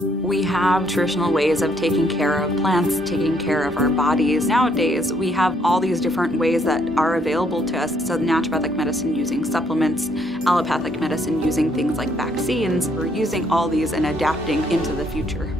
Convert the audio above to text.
We have traditional ways of taking care of plants, taking care of our bodies. Nowadays, we have all these different ways that are available to us. So, naturopathic medicine using supplements, allopathic medicine using things like vaccines. We're using all these and adapting into the future.